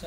是